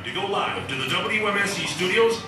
time to go live to the WMSE studios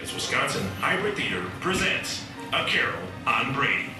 as Wisconsin Hybrid Theater presents A Carol on Brady.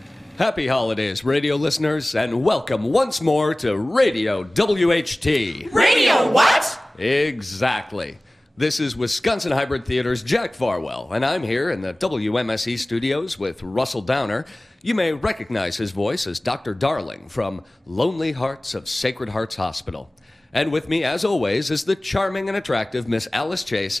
Happy holidays, radio listeners, and welcome once more to Radio WHT. Radio what? Exactly. This is Wisconsin Hybrid Theater's Jack Farwell, and I'm here in the WMSE studios with Russell Downer. You may recognize his voice as Dr. Darling from Lonely Hearts of Sacred Hearts Hospital. And with me, as always, is the charming and attractive Miss Alice Chase,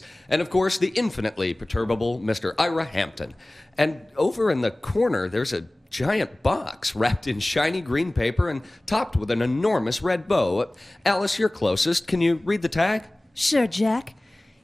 and of course, the infinitely perturbable Mr. Ira Hampton. And over in the corner, there's a giant box wrapped in shiny green paper and topped with an enormous red bow. Alice, you're closest. Can you read the tag? Sure, Jack.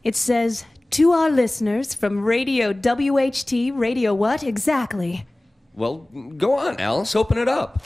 It says, To our listeners from Radio WHT, Radio what exactly? Well, go on, Alice. Open it up.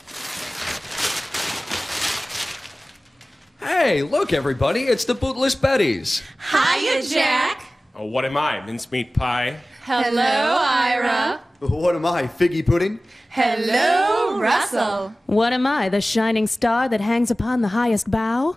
Hey, look, everybody. It's the Bootless Betties. Hiya, Jack. Oh, what am I? Mincemeat pie? Hello, Ira. What am I, figgy pudding? Hello, Russell. What am I, the shining star that hangs upon the highest bough?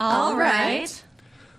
All right.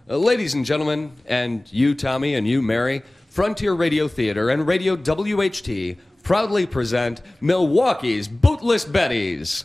Uh, ladies and gentlemen, and you, Tommy, and you, Mary, Frontier Radio Theater and Radio WHT proudly present Milwaukee's Bootless Betties.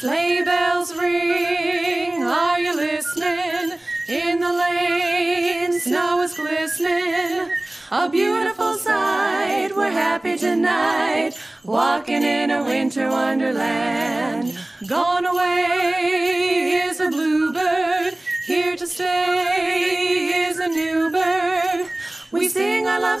Sleigh bells ring, are you listening? In the lane, snow is glistening. A beautiful sight, we're happy tonight. Walking in a winter wonderland. Gone away is a bluebird, here to stay is a new bird. We sing our love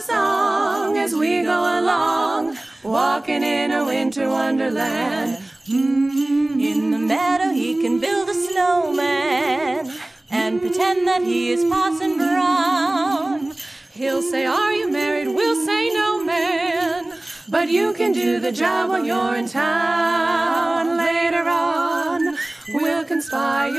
song as we go along, walking in a winter wonderland. In the meadow he can build a snowman and pretend that he is Parson Brown. He'll say, Are you married? We'll say, No, man. But you can do the job while you're in town. Later on, we'll conspire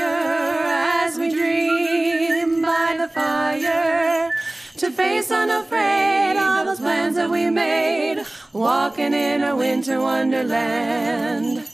as we dream by the fire to face unafraid all those plans that we made, walking in a winter wonderland.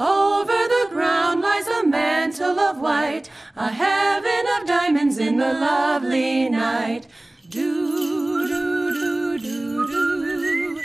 Over the ground lies a mantle of white, a heaven of diamonds in the lovely night. Do, do, do, do, do, do.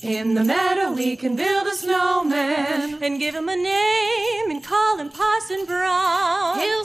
In the meadow we can build a snowman and give him a name and call him Parson Brown. He'll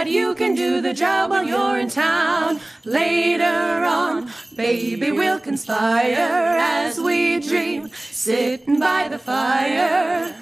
But you can do the job while you're in town. Later on, baby, we'll conspire as we dream, sitting by the fire.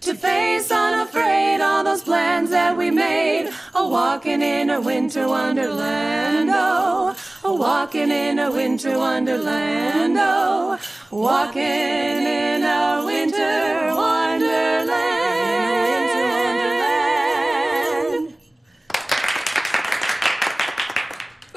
To face unafraid all those plans that we made. A walking in a winter wonderland. Oh, a walking in a winter wonderland. Oh, walking in a winter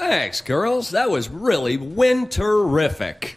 Thanks, girls. That was really winterific.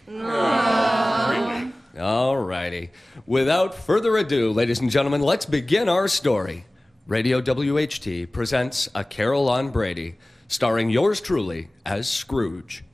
All righty. Without further ado, ladies and gentlemen, let's begin our story. Radio WHT presents A Carol on Brady, starring yours truly as Scrooge.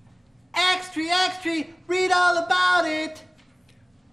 Extra, extra, read all about it.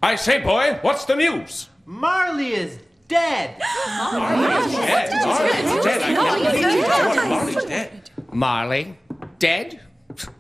I say, boy, what's the news? Marley is dead. Marley's dead. Marley's dead. I can't believe it. Dead. Marley? Dead?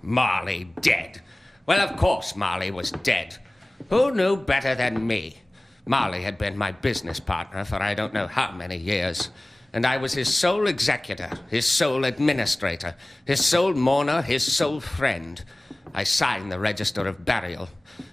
Marley dead. Well, of course Marley was dead. Who knew better than me? Marley had been my business partner for I don't know how many years. And I was his sole executor, his sole administrator, his sole mourner, his sole friend. I signed the register of burial.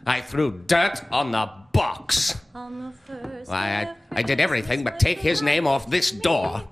I threw dirt on the box. On the first Why, I, I did everything but take his name off this door.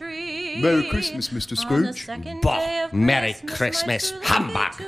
Merry Christmas, Mr. Scrooge. Bah, Merry Christmas, humbug.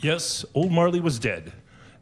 Yes, old Marley was dead.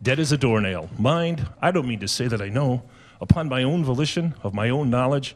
Dead as a doornail. Mind, I don't mean to say that I know, upon my own volition, of my own knowledge,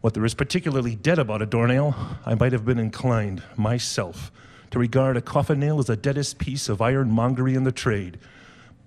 what there is particularly dead about a doornail, I might have been inclined, myself, to regard a coffin nail as the deadest piece of ironmongery in the trade.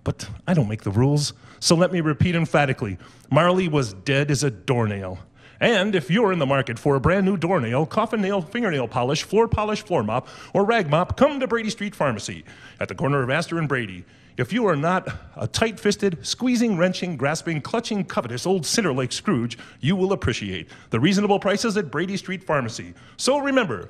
But I don't make the rules, so let me repeat emphatically Marley was dead as a doornail. And if you're in the market for a brand new doornail, coffin nail, fingernail polish, floor polish, floor mop, or rag mop, come to Brady Street Pharmacy at the corner of Astor and Brady. If you are not a tight fisted, squeezing, wrenching, grasping, clutching, covetous old sinner like Scrooge, you will appreciate the reasonable prices at Brady Street Pharmacy. So remember,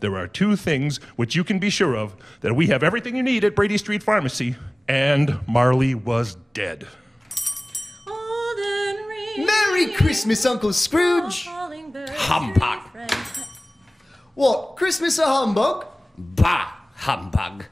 there are two things which you can be sure of that we have everything you need at Brady Street Pharmacy, and Marley was dead. Merry Christmas, Uncle Scrooge! Humbug. What, Christmas a humbug? Bah, humbug.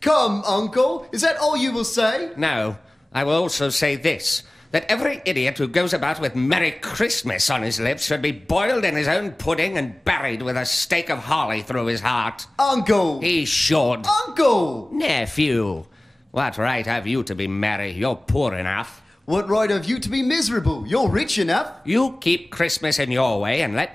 Come, Uncle, is that all you will say? No, I will also say this that every idiot who goes about with Merry Christmas on his lips should be boiled in his own pudding and buried with a stake of holly through his heart. Uncle! He should. Uncle! Nephew, what right have you to be merry? You're poor enough. What right have you to be miserable? You're rich enough. You keep Christmas in your way and let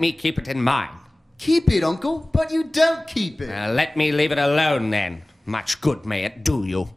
me keep it in mine. Keep it, Uncle, but you don't keep it. Uh, let me leave it alone then. Much good may it do you.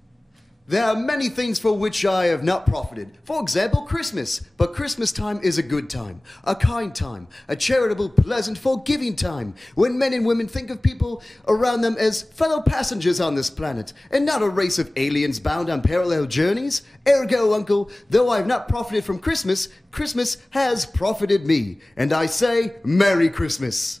There are many things for which I have not profited. For example, Christmas. But Christmas time is a good time, a kind time, a charitable, pleasant, forgiving time, when men and women think of people around them as fellow passengers on this planet, and not a race of aliens bound on parallel journeys. Ergo, Uncle, though I have not profited from Christmas, Christmas has profited me. And I say, Merry Christmas.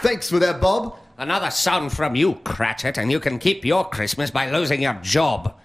Thanks for that, Bob. Another son from you, Cratchit, and you can keep your Christmas by losing your job.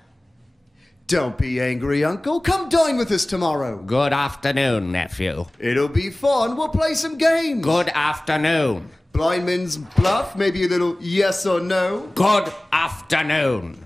Don't be angry, Uncle. Come dine with us tomorrow. Good afternoon, nephew. It'll be fun. We'll play some games. Good afternoon. Blindman's bluff, maybe a little yes or no. Good afternoon.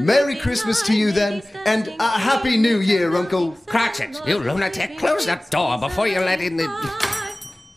Merry Christmas to you then, and a Happy New Year, Uncle. Cratchit, you lunatic, close that door before you let in the.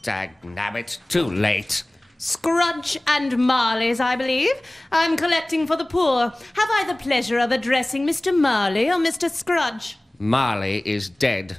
Dagnabbit, too late. Scrudge and Marley's, I believe. I'm collecting for the poor. Have I the pleasure of addressing Mr. Marley or Mr. Scrudge? Marley is dead.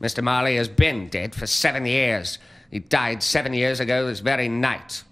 Mr. Marley has been dead for seven years. He died seven years ago this very night.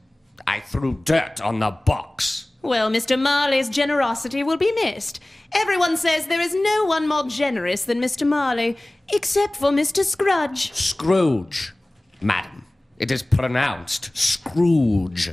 I threw dirt on the box. Well, Mr. Marley's generosity will be missed. Everyone says there is no one more generous than Mr. Marley, except for Mr. Scrudge. Scrooge, madam. It is pronounced Scrooge.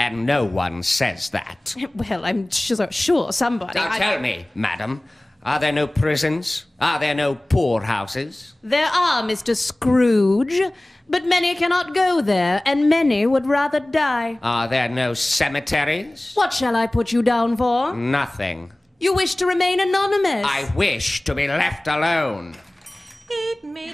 And no one says that. Well, I'm sure, sure somebody. Now I- tell me, madam, are there no prisons? Are there no poorhouses? There are, Mr. Scrooge, but many cannot go there, and many would rather die. Are there no cemeteries? What shall I put you down for? Nothing. You wish to remain anonymous. I wish to be left alone.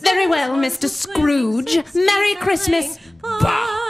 Very well, Mr. Scrooge. Merry Christmas. Bah!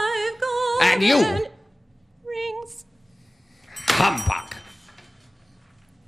And you! Humbug!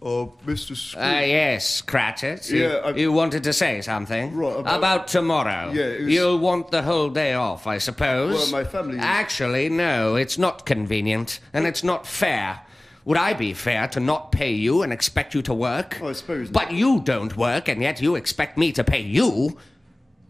Oh, Mr. Scrooge. Uh, yes, Cratchit. You, Yeah, I- you wanted to say something? Right, about... about- tomorrow. Yeah, was- You'll want the whole day off, I suppose. Well, my family is- Actually, no, it's not convenient, and it's not fair. Would I be fair to not pay you and expect you to work? I suppose not. But you don't work, and yet you expect me to pay you?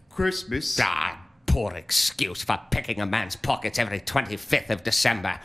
Christmas. Ah, poor excuse for picking a man's pockets every 25th of December.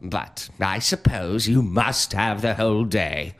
But I suppose you must have the whole day.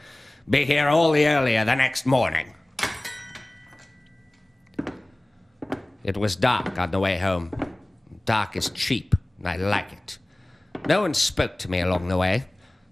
Be here all the earlier the next morning. It was dark on the way home. Dark is cheap, and I like it. No one spoke to me along the way.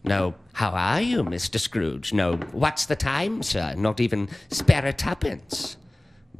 No, how are you, Mr. Scrooge? No, what's the time, sir? Not even spare a tuppence.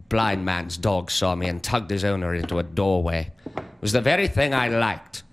Blind man's dog saw me and tugged his owner into a doorway. It was the very thing I liked.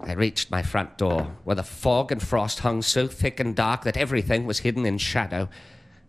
I reached my front door, where the fog and frost hung so thick and dark that everything was hidden in shadow.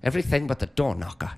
Everything but the door knocker.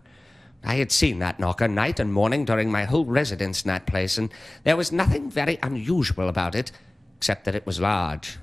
I had seen that knocker night and morning during my whole residence in that place, and there was nothing very unusual about it, except that it was large.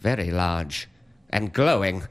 Very large. And glowing.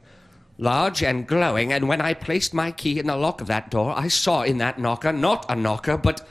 Large and glowing, and when I placed my key in the lock of that door, I saw in that knocker not a knocker, but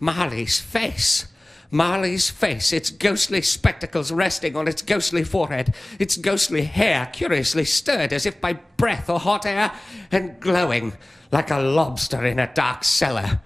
Marley's face. Marley's face, its ghostly spectacles resting on its ghostly forehead, its ghostly hair curiously stirred as if by breath or hot air, and glowing like a lobster in a dark cellar.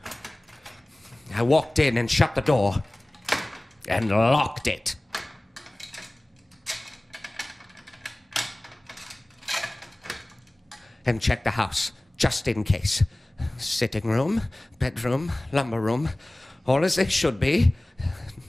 I walked in and shut the door and locked it. And check the house, just in case. Sitting room, bedroom, lumber room, all as they should be.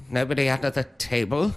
Nobody under the table,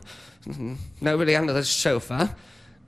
nobody under the sofa,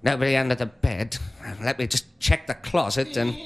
nobody under the bed. Let me just check the closet and.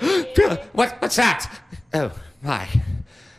what, what's that? Oh, my.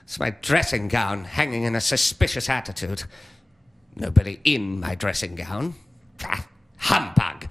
It's my dressing gown hanging in a suspicious attitude. Nobody in my dressing gown. Ah, humbug!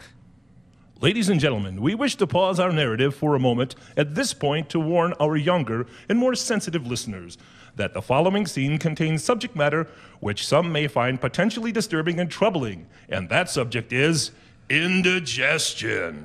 Ladies and gentlemen, we wish to pause our narrative for a moment at this point to warn our younger and more sensitive listeners that the following scene contains subject matter which some may find potentially disturbing and troubling, and that subject is indigestion.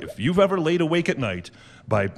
If you've ever laid awake at night by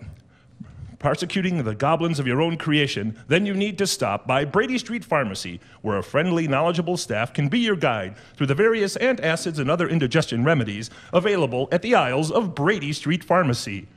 persecuting the goblins of your own creation, then you need to stop by Brady Street Pharmacy, where a friendly, knowledgeable staff can be your guide through the various antacids and other indigestion remedies available at the aisles of Brady Street Pharmacy.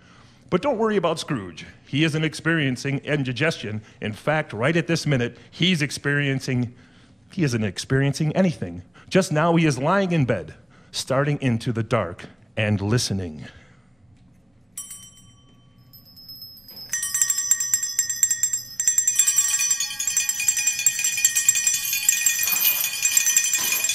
But don't worry about Scrooge. He isn't experiencing indigestion. In fact, right at this minute, he's experiencing, he isn't experiencing anything. Just now, he is lying in bed, starting into the dark and listening.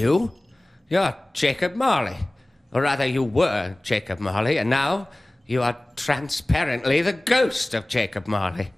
You. You're Jacob Marley. Or rather, you were Jacob Marley, and now you are transparently the ghost of Jacob Marley.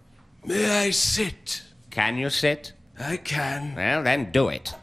May I sit? Can you sit? I can. Well, then do it.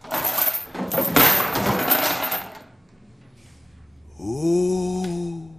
Ooh.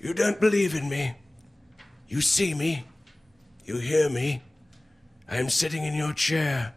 You don't believe in me. You see me. You hear me. I am sitting in your chair.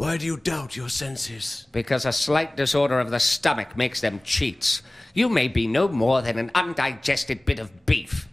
Why do you doubt your senses? Because a slight disorder of the stomach makes them cheats. You may be no more than an undigested bit of beef,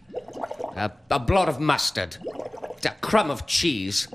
a, a blot of mustard, a crumb of cheese,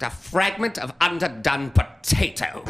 a fragment of underdone potato.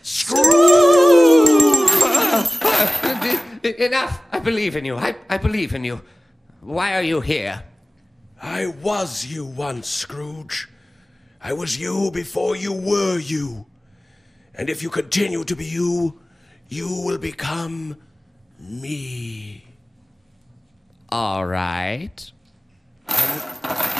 Scrooge! Enough! I believe in you. I, I believe in you. Why are you here? I was you once, Scrooge. I was you before you were you. And if you continue to be you, you will become me. All right.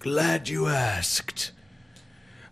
Glad you asked.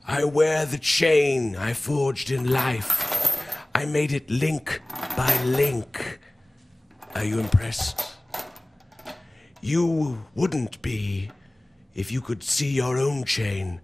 I wear the chain I forged in life. I made it link by link. Are you impressed? You wouldn't be if you could see your own chain.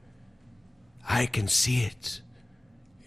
I can see it.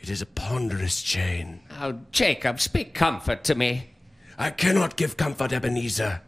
It is a ponderous chain. Oh, Jacob, speak comfort to me. I cannot give comfort, Ebenezer.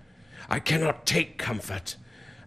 I cannot take comfort.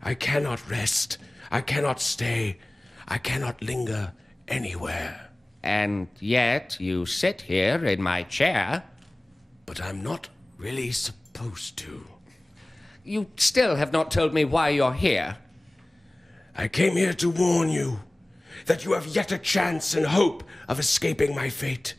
I cannot rest. I cannot stay. I cannot linger anywhere. And yet you sit here in my chair. But I'm not really supposed to. You still have not told me why you're here. I came here to warn you that you have yet a chance and hope of escaping my fate.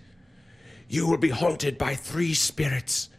You will be haunted by three spirits.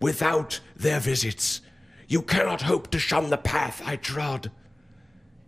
Without their visits, you cannot hope to shun the path I trod.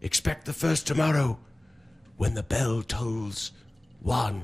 Expect the first tomorrow when the bell tolls one.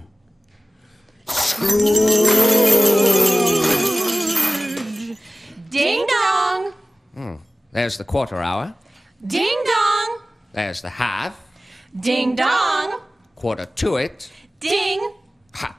Ding dong! Hmm. There's the quarter hour. Ding dong! There's the half. Ding dong! Quarter to it. Ding! Ha!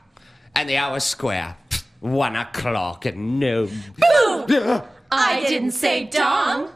And the hour square. One o'clock and no. Boo! I didn't say dong.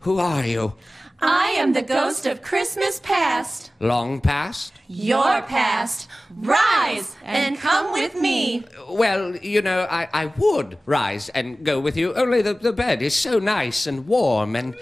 Who are you? I am the ghost of Christmas past. Long past? Your past. Rise and come with me. Well, you know, I, I would rise and go with you, only the, the bed is so nice and warm and.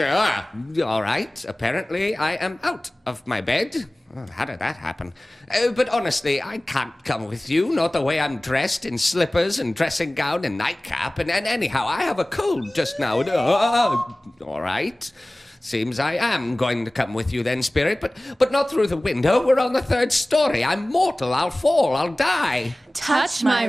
Ah, all right, apparently I am out of my bed. How did that happen? Uh, but honestly, I can't come with you, not the way I'm dressed in slippers and dressing gown and nightcap. And, and anyhow, I have a cold just now. Uh, all right. Seems I am going to come with you then, Spirit, but, but not through the window. We're on the third story. I'm mortal. I'll fall. I'll die. Touch my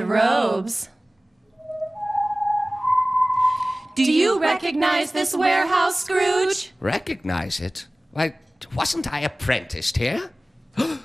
robes. Do you recognize this warehouse, Scrooge? Recognize it? Why, wasn't I apprenticed here?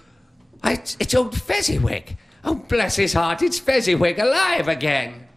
It's, it's old Fezziwig. Oh, bless his heart, it's Fezziwig alive again.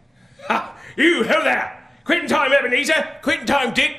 Ha! You, ho there! Quitting time, Ebenezer! Quitting time, Dick!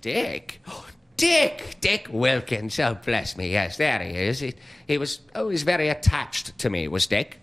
Dick? Oh, Dick! Dick Wilkins. Oh, bless me. Yes, there he is. He, he was always very attached to me, was Dick.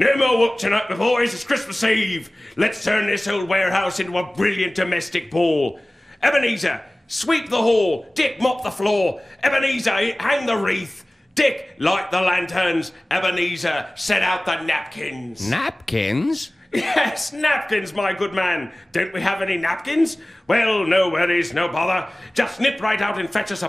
No more work tonight, my boys. It's Christmas Eve. Let's turn this old warehouse into a brilliant domestic ball. Ebenezer, sweep the hall. Dick, mop the floor. Ebenezer, eh, hang the wreath. Dick, light the lanterns. Ebenezer, set out the napkins. Napkins? Yes, napkins, my good man. Don't we have any napkins? Well, no worries, no bother. Just nip right out and fetch us a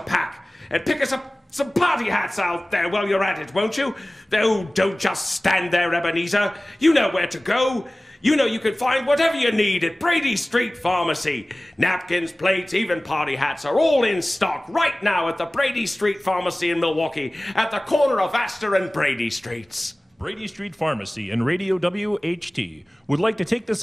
pack. And pick us up some party hats out there while you're at it, won't you? Oh, don't just stand there, Ebenezer. You know where to go. You know you can find whatever you need at Brady Street Pharmacy. Napkins, plates, even party hats are all in stock right now at the Brady Street Pharmacy in Milwaukee, at the corner of Astor and Brady Streets. Brady Street Pharmacy and Radio WHT would like to take this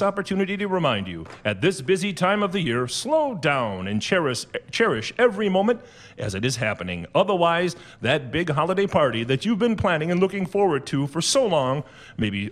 opportunity to remind you at this busy time of the year, slow down and cherish, cherish every moment as it is happening. Otherwise, that big holiday party that you've been planning and looking forward to for so long may be,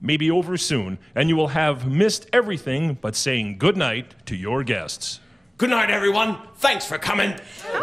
may be over soon, and you will have missed everything but saying good night to your guests. Good night, everyone. Thanks for coming.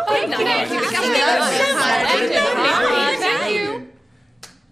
Thank you.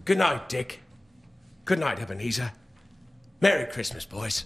Good night, Dick. Good night, Ebenezer. Merry Christmas, boys.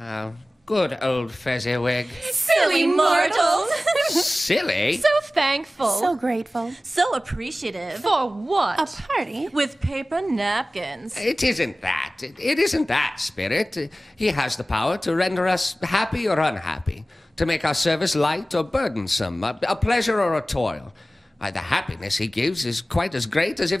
Oh, good old Fezziwig. Silly mortals. Silly? So thankful. So grateful. so appreciative. For what? A party? With paper napkins. It isn't that. It, it isn't that, Spirit. He has the power to render us happy or unhappy, to make our service light or burdensome, a, a pleasure or a toil. Why, the happiness he gives is quite as great as if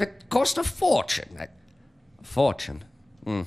it cost a fortune. A fortune? Hmm.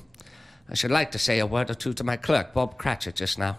I should like to say a word or two to my clerk, Bob Cratchit, just now.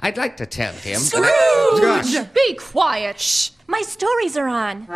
I'd like to tell him. Scrooge! Be quiet. Shh! My stories are on.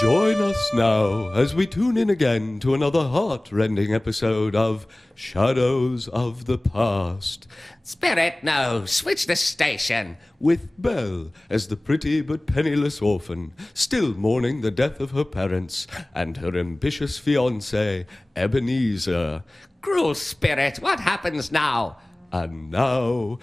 Join us now as we tune in again to another heart-rending episode of Shadows of the Past. Spirit, no, switch the station. With Belle as the pretty but penniless orphan, still mourning the death of her parents, and her ambitious fiancé, Ebenezer. Cruel spirit, what happens now? And now,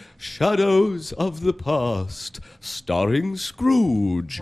Shadows of the Past, starring Scrooge.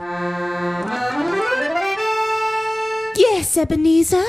Yes, Ebenezer?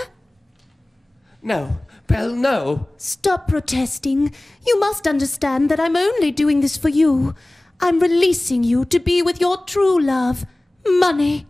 No, Belle, no. Stop protesting. You must understand that I'm only doing this for you. I'm releasing you to be with your true love, money.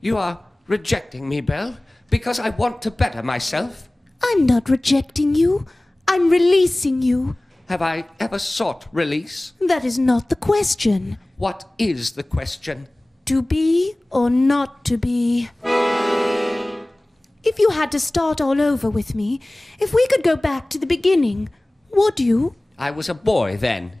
You are rejecting me, Belle, because I want to better myself. I'm not rejecting you. I'm releasing you. Have I ever sought release? That is not the question. What is the question? To be or not to be? If you had to start all over with me, if we could go back to the beginning, would you? I was a boy then.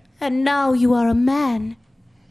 And now you are a man.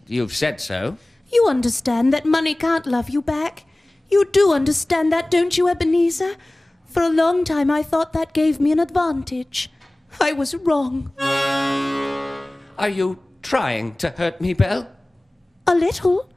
You've said so. You understand that money can't love you back. You do understand that, don't you, Ebenezer? For a long time I thought that gave me an advantage. I was wrong. Are you trying to hurt me, Belle? A little.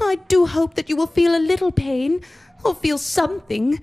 I do hope that you will feel a little pain, or feel something.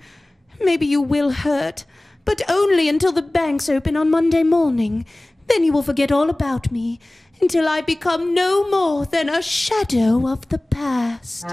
Maybe you will hurt, but only until the banks open on Monday morning. Then you will forget all about me, until I become no more than a shadow of the past.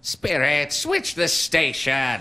Spirit, switch the station.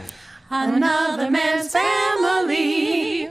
Another man's family.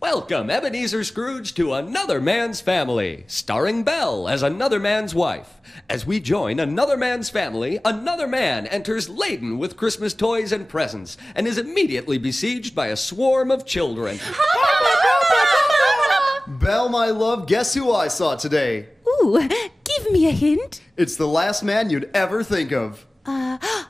Welcome, Ebenezer Scrooge, to Another Man's Family, starring Belle as another man's wife. As we join another man's family, another man enters laden with Christmas toys and presents and is immediately besieged by a swarm of children. Belle, my love, guess who I saw today? Ooh, give me a hint. It's the last man you'd ever think of. Uh,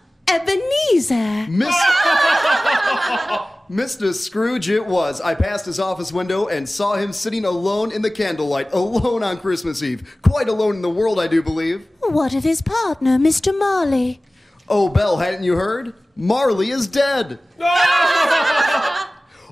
Ebenezer. Miss- Mr. Scrooge, it was. I passed his office window and saw him sitting alone in the candlelight, alone on Christmas Eve. Quite alone in the world, I do believe. What of his partner, Mr. Marley? Oh, Belle, hadn't you heard? Marley is dead.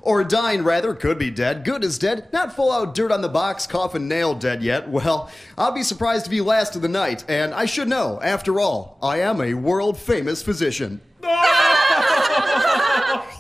Or dying, rather, could be dead. Good as dead, not full out dirt on the box, coffin nail dead yet. Well, I'll be surprised if he lasts the night, and I should know, after all, I am a world famous physician.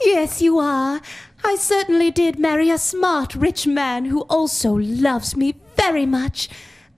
Yes, you are. I certainly did marry a smart, rich man who also loves me very much.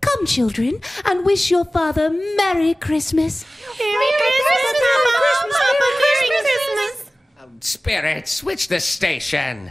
Come, children, and wish your father Merry Christmas. Merry Christmas, Papa! Papa, Merry Christmas! Spirit, switch the station.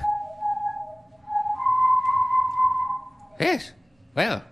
Yes. Well,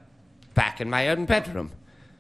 back in my own bedroom.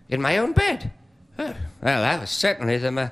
In my own bed. Oh, well, that was certainly the. ma-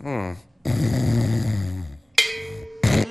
hmm.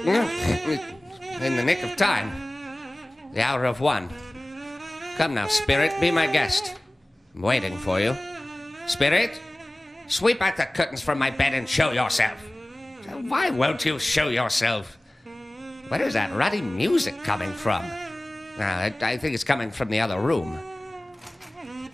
In the nick of time. The hour of one. Come now, Spirit, be my guest. I'm waiting for you. Spirit, sweep out the curtains from my bed and show yourself. Why won't you show yourself? Where is that ruddy music coming from? Ah, I, I think it's coming from the other room.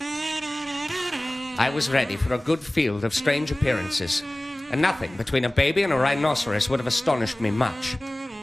I was ready for a good field of strange appearances, and nothing between a baby and a rhinoceros would have astonished me much.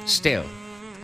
Still,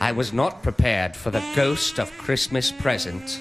I was not prepared for the ghost of Christmas present.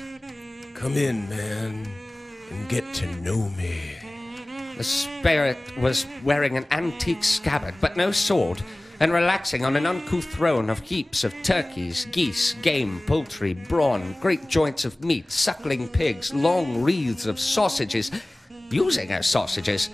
Come in, man, and get to know me. The spirit was wearing an antique scabbard, but no sword, and relaxing on an uncouth throne of heaps of turkeys, geese, game, poultry, brawn, great joints of meat, suckling pigs, long wreaths of sausages, using as sausages.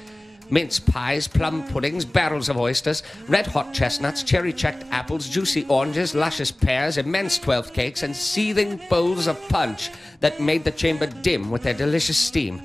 Mince pies, plum puddings, barrels of oysters, red hot chestnuts, cherry checked apples, juicy oranges, luscious pears, immense twelfth cakes, and seething bowls of punch that made the chamber dim with their delicious steam.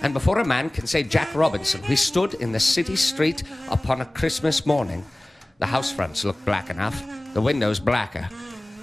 And before a man can say Jack Robinson, we stood in the city street upon a Christmas morning. The house fronts looked black enough, the windows blacker,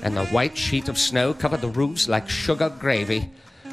and the white sheet of snow covered the roofs like sugar gravy.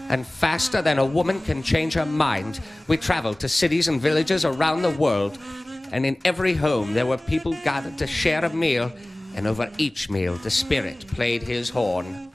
And faster than a woman can change her mind, we traveled to cities and villages around the world. And in every home, there were people gathered to share a meal, and over each meal, the spirit played his horn.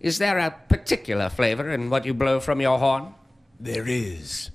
Is there a particular flavor in what you blow from your horn? There is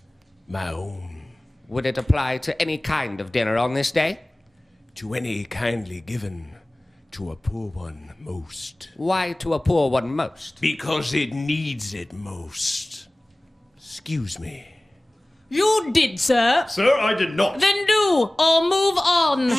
my own. Would it apply to any kind of dinner on this day? To any kindly given, to a poor one most. Why to a poor one most? Because it needs it most. Excuse me. You did, sir. Sir, I did not. Then do, or move on.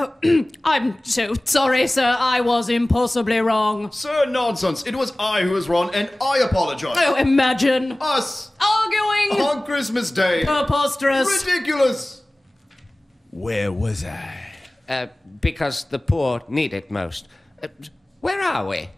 Oh, I'm so sorry, sir. I was impossibly wrong. Sir, nonsense. It was I who was wrong, and I apologize. Oh, imagine. Us Arguing. on Christmas Day. Preposterous. Ridiculous. Where was I? Uh, because the poor need it most. Uh, where are we?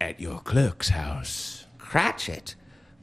At your clerk's house. Cratchit.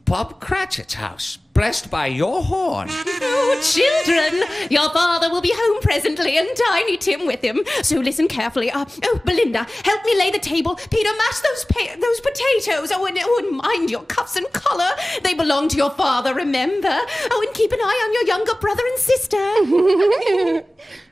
Bob Cratchit's house, blessed by your horn. Oh, children! Your father will be home presently, and Tiny Tim with him. So listen carefully. Uh, oh, Belinda, help me lay the table. Peter, mash those pa- those potatoes. Oh and, oh, and mind your cuffs and collar. They belong to your father, remember. Oh, and keep an eye on your younger brother and sister.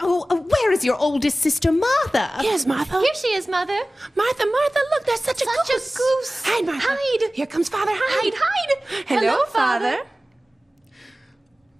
oh, uh, where is your oldest sister, Martha? Yes, Martha. Here she is, Mother. Martha, Martha, look, there's such, Such a a goose. goose. Hide, Martha. Hide. Here comes Father. Hide. Hide, hide. Hello, Father.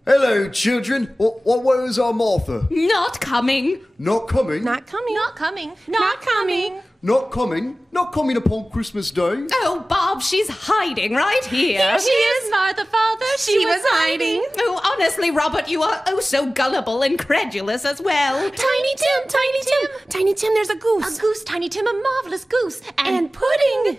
Hello, children. What, what where is our Martha? Not coming. Not coming. Not coming. Not coming. Not coming. Not coming. Not coming upon Christmas Day. Oh, Bob, she's hiding right here. Here she is, Martha, Father. She, was hiding. Oh, honestly, Robert, you are oh so gullible and credulous as well. Tiny Tim, Tiny Tim. Tiny Tim, there's a goose. A goose, Tiny Tim, a marvelous goose. And, And pudding.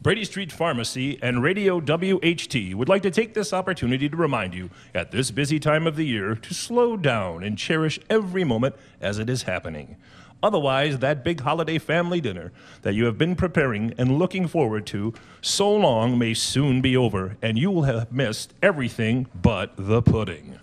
Brady Street Pharmacy and Radio WHT would like to take this opportunity to remind you at this busy time of the year to slow down and cherish every moment as it is happening. Otherwise, that big holiday family dinner that you have been preparing and looking forward to so long may soon be over, and you will have missed everything but the pudding.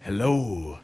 Hello.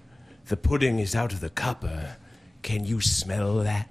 The pudding is out of the copper. Uh, can you smell that?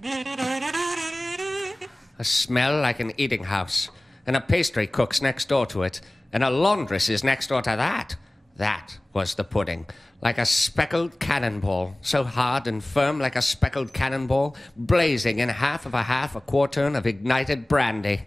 A smell like an eating house, and a pastry cook's next door to it, and a laundress is next door to that. That was the pudding, like a speckled cannonball, so hard and firm like a speckled cannonball, blazing in half of a half a quartern of ignited brandy.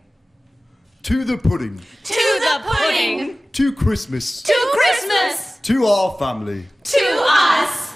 To the pudding. to the pudding. To Christmas. To Christmas. To our family. To us.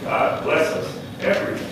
God bless us, everyone.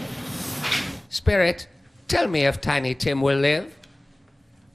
Spirit, tell me if Tiny Tim will live.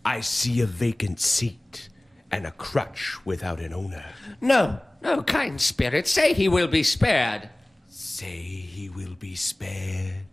I see a vacant seat and a crutch without an owner. No, no, kind spirit, say he will be spared. Say he will be spared.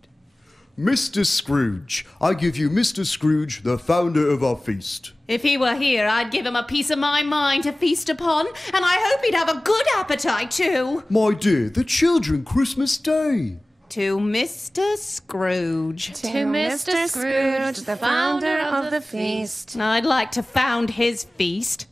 Mr. Scrooge, I give you Mr. Scrooge, the founder of our feast. If he were here, I'd give him a piece of my mind to feast upon, and I hope he'd have a good appetite too. My dear, the children Christmas Day. To Mr. Scrooge. To Mr. Scrooge, the founder of the feast. I'd like to found his feast.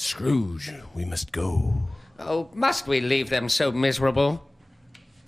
Scrooge, we must go. Oh, must we leave them so miserable?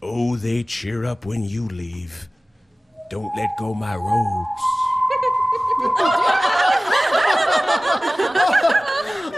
Oh, they cheer up when you leave. Don't let go my robes.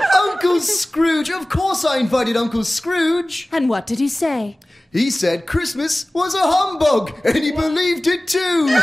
Uncle Scrooge! Of course I invited Uncle Scrooge! And what did he say? He said Christmas was a humbug, and he believed it too!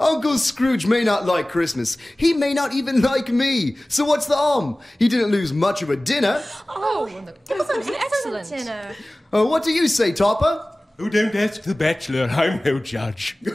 Uncle Scrooge may not like Christmas. He may not even like me. So what's the harm? He didn't lose much of a dinner. Oh, it was an excellent dinner. Uh, what do you say, Topper? Oh, don't ask the bachelor. I'm no judge.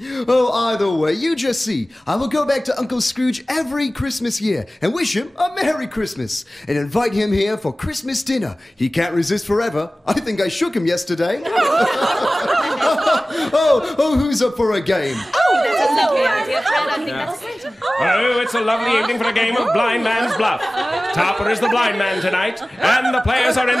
Oh, either way, you just see. I will go back to Uncle Scrooge every Christmas year and wish him a Merry Christmas and invite him here for Christmas dinner. He can't resist forever. I think I shook him yesterday. oh, oh, who's up for a game? Oh, oh that's a lovely idea, Fred. I think that's great. Oh, it's a lovely oh. evening for a game of blind man's bluff. Oh. Topper is the blind man tonight, and the players are in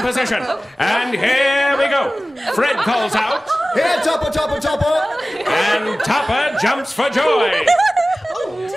position. And here we go. Fred calls out, Here, Topper, Topper, Topper! and Topper jumps for joy.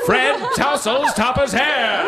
Fred tousles Topper's hair,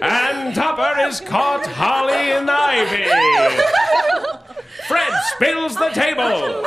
and Topper is caught holly in the ivy. Fred spills the table.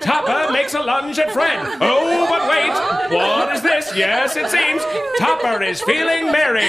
Topper makes a lunge at Fred. Oh, but wait. What is this? Yes, it seems. Topper is feeling merry.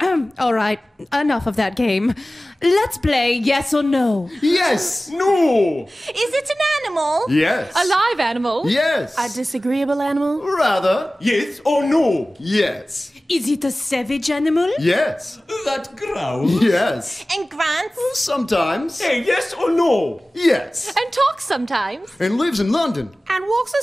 Um, all right, enough of that game. Let's play yes or no. Yes! No. Is it an animal? Yes! A live animal? Yes! A disagreeable animal? Rather, Yes or no? yes. Is it a savage animal? Yes. That growl. Yes. And grants? Sometimes. Hey, yes or no? Yes. And talks sometimes. And lives in London. And walks the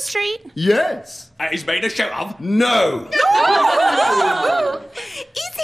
street? Yes. Uh, he's made a show of. No. Is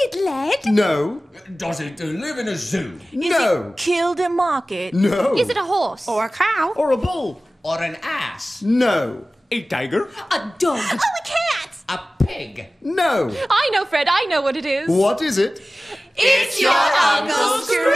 it lead? No. Does it live in a zoo? No. Killed at market? No. Is it a horse? Or a cow? Or a bull? Or an ass? No. A tiger? A dog? Oh, a cat! A pig? No. I know, Fred. I know what it is. What is it? It's your Uncle Scrooge.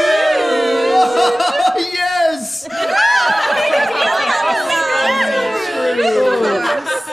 yes!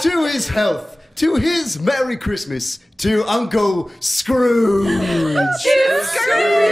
to his health. To his Merry Christmas. To Uncle Scrooge. Scrooge.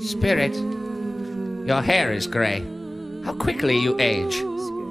Spirit, your hair is gray. How quickly you age.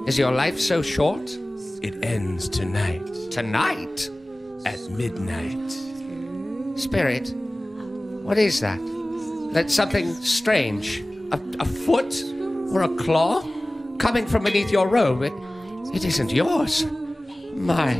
Is your life so short? It ends tonight Tonight? at midnight. Spirit, what is that? That's something strange. A, a foot or a claw coming from beneath your robe. It, it isn't yours. My,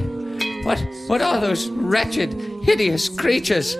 what, what are those wretched, hideous creatures?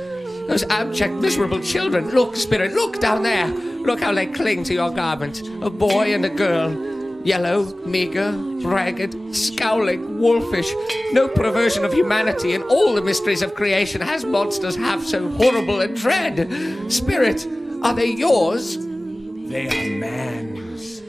Those abject, miserable children. Look, Spirit, look down there. Look how they cling to your garment. A boy and a girl. Yellow, meager, ragged, scowling, wolfish. No perversion of humanity in all the mysteries of creation has monsters half so horrible and dread. Spirit, are they yours? They are man's.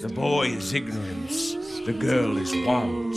The boy is ignorance. The girl is want.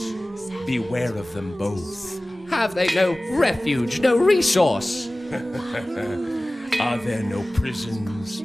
Beware of them both. Have they no refuge, no resource? Are there no prisons?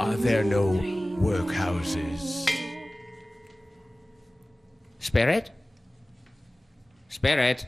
Are there no workhouses? Spirit? Spirit?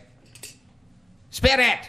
Spirit!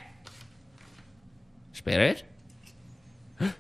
Spirit?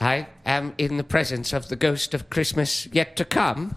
I am in the presence of the ghost of Christmas yet to come.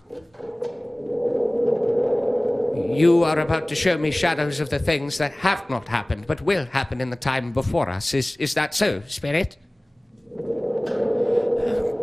You are about to show me shadows of the things that have not happened, but will happen in the time before us. Is, is that so, Spirit?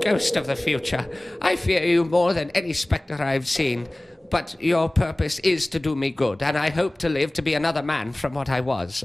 Ghost of the future, I fear you more than any spectre I've seen. but your purpose is to do me good, and I hope to live to be another man from what I was.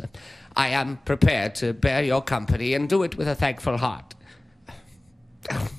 I am prepared to bear your company and do it with a thankful heart.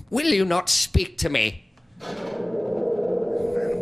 Will you not speak to me?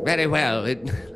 Very well.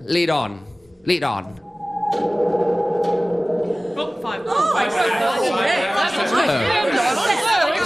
Lead on. Lead on.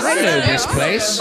I know this place.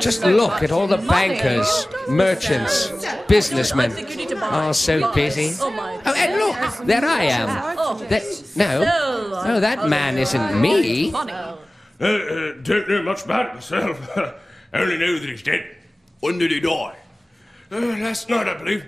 Just look at all the bankers, merchants, businessmen. Are so busy. Oh, and look, there I am. That, no, no, that man isn't me. Uh, uh, don't know much about it myself. Only know that he's dead. When did he die? Uh, last night, I believe.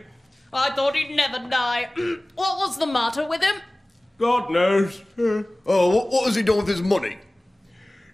I thought he'd never die. what was the matter with him? God knows. Uh, Oh, what, what has he done with his money?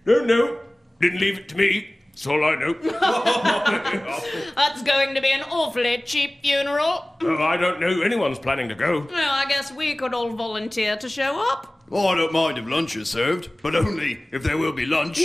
don't know. Didn't leave it to me. That's all I know. That's going to be an awfully cheap funeral. I don't know anyone's planning to go. Well, I guess we could all volunteer to show up. Oh, I don't mind if lunch is served, but only if there will be lunch.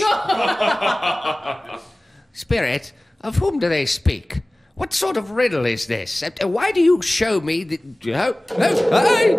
Spirit, of whom do they speak? What sort of riddle is this? Uh, Why do you show me the. Oh, oh, hey!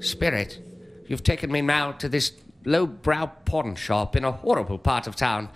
Spirit, you've taken me now to this low-brow pawn shop in a horrible part of town.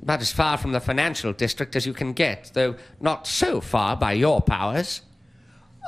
About as far from the financial district as you can get, though not so far by your powers.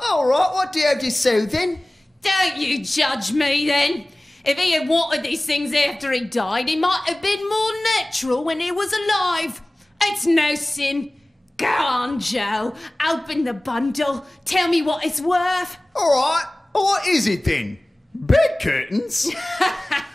All right, what do you have to say then? Don't you judge me then. If he had wanted these things after he died, he might have been more natural when he was alive. It's no sin. Go on, Joe. Open the bundle. Tell me what it's worth. All right, what is it then? Bed curtains?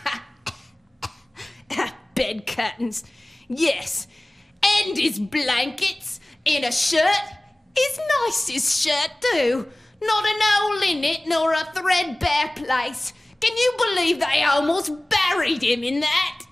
Bed curtains. Yes. And his blankets in a shirt. His nicest shirt, too. Not an hole in it nor a threadbare place. Can you believe they almost buried him in that?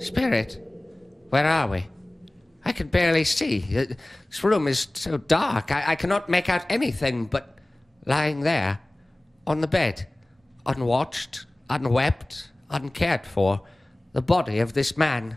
Spirit, where are we? I can barely see. Uh, This room is so dark. I, I cannot make out anything but lying there on the bed, unwatched, unwept, uncared for, the body of this man.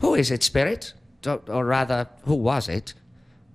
Who is it, Spirit? Or, or rather, who was it?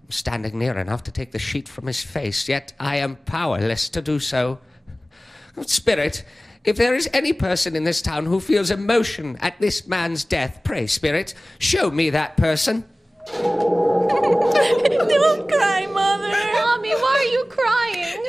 I'm standing near enough to take the sheet from his face, yet I am powerless to do so. Spirit, if there is any person in this town who feels emotion at this man's death, pray, Spirit, show me that person. Don't cry, Mother. Mommy, why are you crying?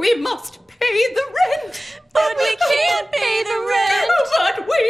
We must pay the rent. But we can't pay oh, the rent. But we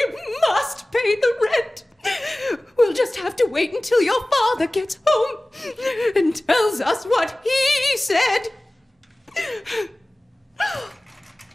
must pay the rent. We'll just have to wait until your father gets home and tells us what he said.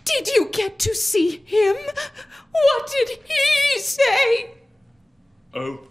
Did you get to see him? What did he say? Oh,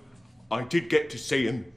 I did get to see him,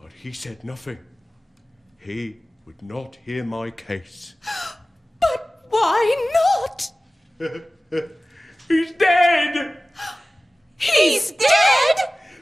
but he said nothing. He would not hear my case. But why not? He's dead! He's dead?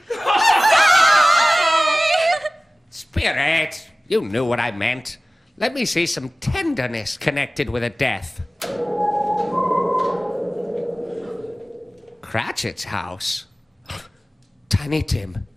Spirit, you knew what I meant. Let me see some tenderness connected with a death. Cratchit's house. Tiny Tim.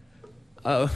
Oh,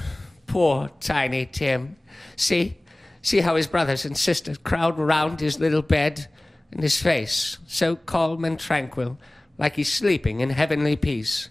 poor Tiny Tim. See? See how his brothers and sisters crowd round his little bed? And his face, so calm and tranquil, like he's sleeping in heavenly peace.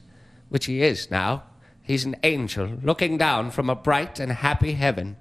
Which he is now. He's an angel looking down from a bright and happy heaven.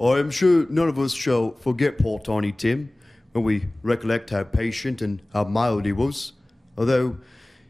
I am sure none of us shall forget poor Tiny Tim when we recollect how patient and how mild he was. Although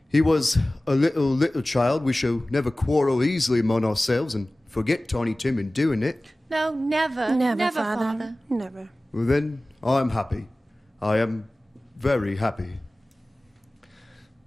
he was a little, little child, we shall never quarrel easily among ourselves and forget Tiny Tim in doing it. No, never. Never, father. Father. Never. Well, then, I'm happy. I am very happy.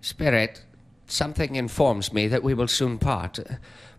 Spirit, something informs me that we will soon part.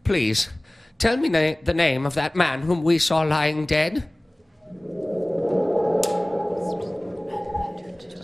Please, tell me na- the name of that man whom we saw lying dead.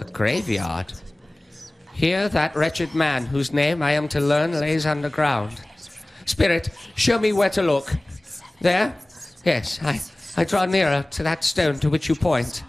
A graveyard. Here, that wretched man whose name I am to learn lays underground. Spirit, show me where to look. There? Yes, I, I draw nearer to that stone to which you point.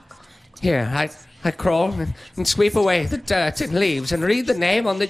Here, I, I crawl and, and sweep away the dirt and leaves and read the name on the.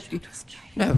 No.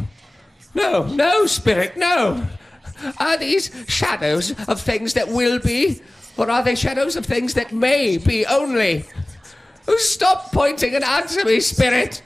No, no, Spirit, no! Are these shadows of things that will be, or are they shadows of things that may be only? Stop pointing and answer me, spirit.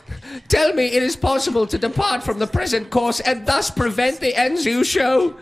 Tell me it is possible to depart from the present course and thus prevent the ends you show.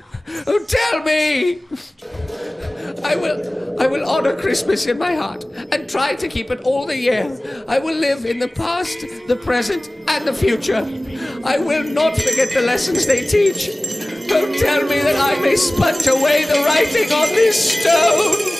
Oh, tell me. I will, I will honor Christmas in my heart and try to keep it all the year. I will live in the past, the present, and the future. I will not forget the lessons they teach. Don't tell me that I may smudge away the writing on this stone.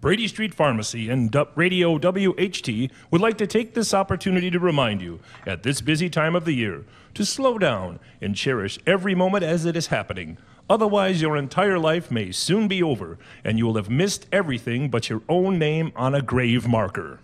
Brady Street Pharmacy and Radio WHT would like to take this opportunity to remind you, at this busy time of the year, to slow down and cherish every moment as it is happening. Otherwise, your entire life may soon be over, and you will have missed everything but your own name on a grave marker.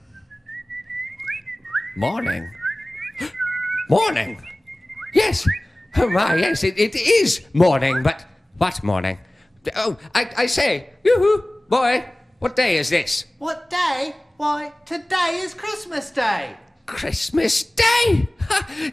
Morning. morning. Yes. Oh my, yes, it, it is morning, but what morning? Oh, I, I say, yoo-hoo, boy, what day is this? What day? Why, today is Christmas Day. Christmas Day!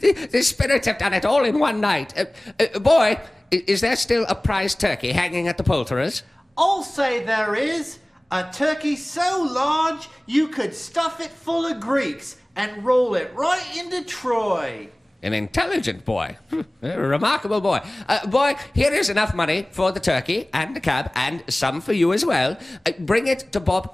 The, the spirits have done it all in one night. Uh, uh, boy, i- is there still a prize turkey hanging at the poulterer's? I'll say there is. A turkey so large you could stuff it full of Greeks and roll it right into Troy. An intelligent boy. A remarkable boy. Uh, boy, here is enough money for the turkey and the cab and some for you as well. Uh, bring it to Bob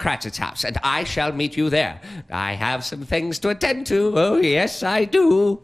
Cratchit's house and I shall meet you there. I have some things to attend to. Oh, yes, I do.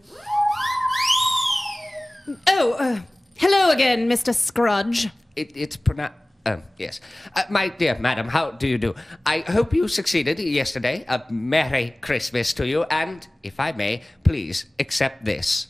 Oh, uh, hello again, Mr. Scrudge. It, it's pronounced. Oh, yes. Uh, my dear madam, how do you do? I hope you succeeded yesterday. A Merry Christmas to you, and if I may, please accept this.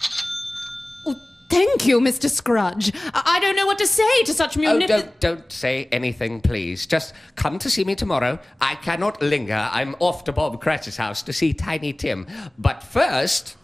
Oh, Thank you, Mr. Scrudge. I, I don't know what to say to such Oh, munificent. don't, don't say anything, please. Just come to see me tomorrow. I cannot linger. I'm off to Bob Cratchit's house to see Tiny Tim. But first.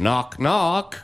Knock, knock.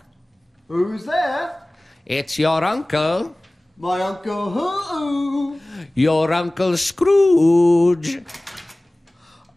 Who's there? It's your uncle. My uncle who? Your Uncle Scrooge.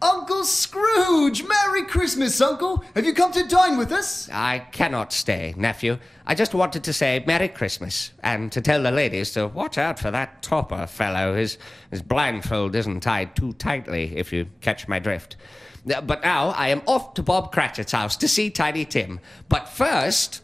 Uncle Scrooge! Merry Christmas, Uncle! Have you come to dine with us? I cannot stay, nephew. I just wanted to say Merry Christmas and to tell the ladies to watch out for that topper fellow. His, his blindfold isn't tied too tightly, if you catch my drift. Uh, But now I am off to Bob Cratchit's house to see Tiny Tim. But first.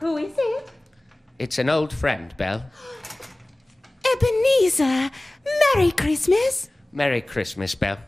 Who is it? It's an old friend, Belle. Ebenezer. Merry Christmas. Merry Christmas, Belle.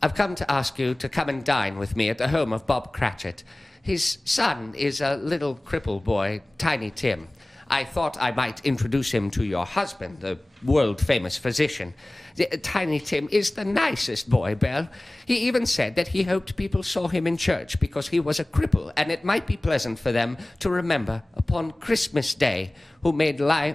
I've come to ask you to come and dine with me at the home of Bob Cratchit. His son is a little cripple boy, Tiny Tim. I thought I might introduce him to your husband, the world famous physician. Uh, Tiny Tim is the nicest boy, Belle. He even said that he hoped people saw him in church because he was a cripple, and it might be pleasant for them to remember upon Christmas Day who made li-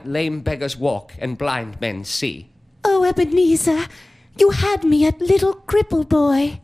lame beggars walk and blind men see. Oh, Ebenezer, you had me at little cripple boy.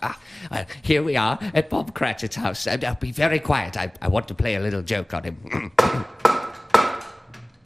Ah, well, here we are at Bob Cratchit's house. Uh, uh, be very quiet. I, I want to play a little joke on him.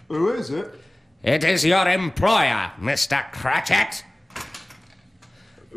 Who is it? it is your employer, Mr. Cratchit.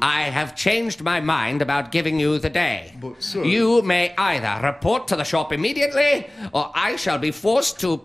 I have changed my mind about giving you the day. But, sir- You may either report to the shop immediately, or I shall be forced to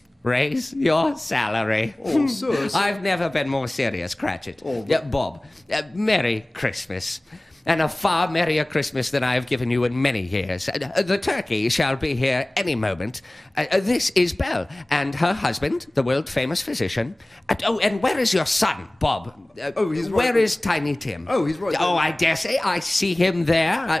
raise your salary. Oh, sir, sir. I've never been more serious, Cratchit. Oh, Yeah, Bob, uh, Merry Christmas. And a far merrier Christmas than I have given you in many years. Uh, the turkey shall be here any moment. Uh, uh, this is Belle, and her husband, the world famous physician. And, oh, and where is your son, Bob? Uh, Oh, he's right Where there. is Tiny Tim? Oh, he's right Oh, there. I dare say I see him there. Uh,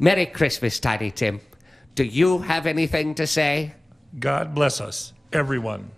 Merry Christmas, Tiny Tim. Do you have anything to say? God bless us, everyone.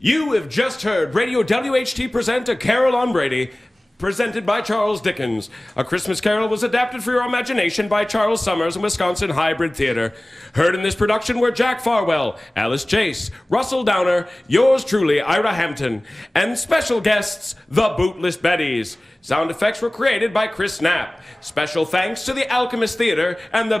You have just heard Radio WHT present A Carol on Brady, presented by Charles Dickens. A Christmas Carol was adapted for your imagination by Charles Summers and Wisconsin Hybrid Theater. Heard in this production were Jack Farwell, Alice Chase, Russell Downer, yours truly, Ira Hampton, and special guests, the Bootless Betties. Sound effects were created by Chris Knapp. Special thanks to the Alchemist Theater and the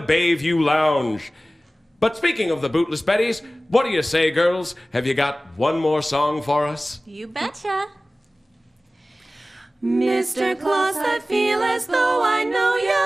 Bayview Lounge. But speaking of the bootless Betties, what do you say, girls? Have you got one more song for us? You betcha. Mr. Claus, I feel as though I know ya.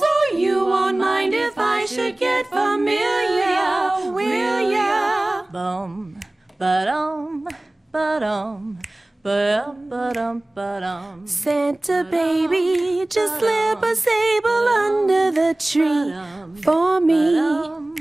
So you won't mind if I should get familiar, will ya? Bum, ba-dum, ba-dum, ba-dum, ba-dum, ba-dum. Santa baby, just slip a sable under the tree for me.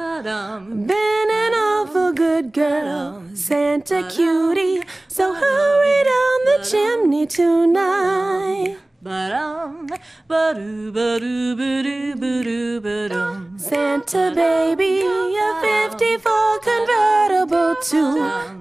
Been an awful good girl, Santa cutie, so hurry down the chimney tonight. Ba-dum, ba-doo, ba-doo, ba-doo, ba-doo, ba-dum. Santa baby, a 54 convertible to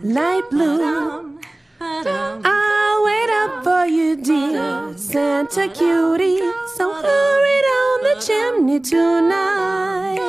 light blue. You, dear Santa cutie. So hurry down the chimney tonight.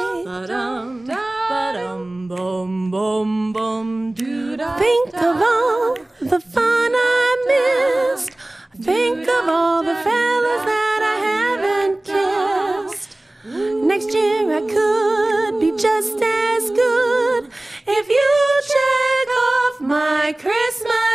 Think of all the fun I missed. Think of all the fellas that I haven't kissed. Next year I could be just as good if you check off my Christmas.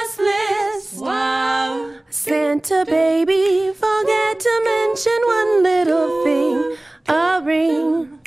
Santa baby, forget to mention one little thing a ring.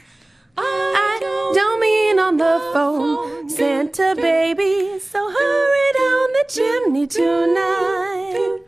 I don't mean on the phone, Santa baby. So hurry down the chimney tonight.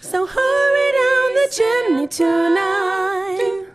So hurry down the chimney tonight.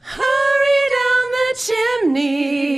Hurry down the chimney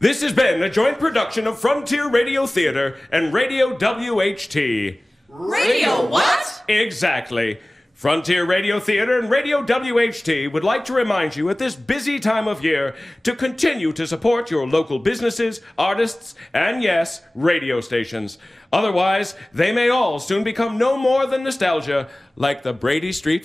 This has been a joint production of Frontier Radio Theater and Radio WHT. Radio what? Exactly. Frontier Radio Theater and Radio WHT would like to remind you at this busy time of year to continue to support your local businesses, artists, and yes, radio stations. Otherwise, they may all soon become no more than nostalgia, like the Brady Street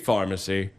Pharmacy.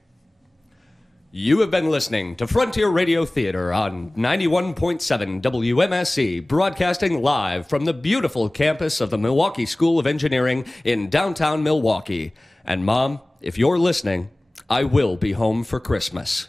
You have been listening to Frontier Radio Theater on 91.7 WMSE, broadcasting live from the beautiful campus of the Milwaukee School of Engineering in downtown Milwaukee. And, Mom, if you're listening, I will be home for Christmas.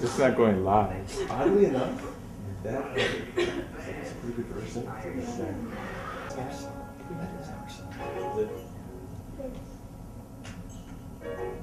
It's not going live. Oddly enough, that is good person. He's gonna give you your, your cue.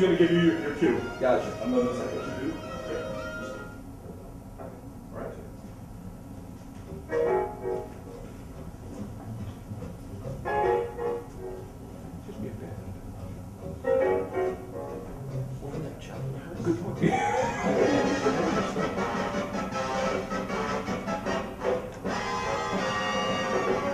Gotcha. I'm on the second.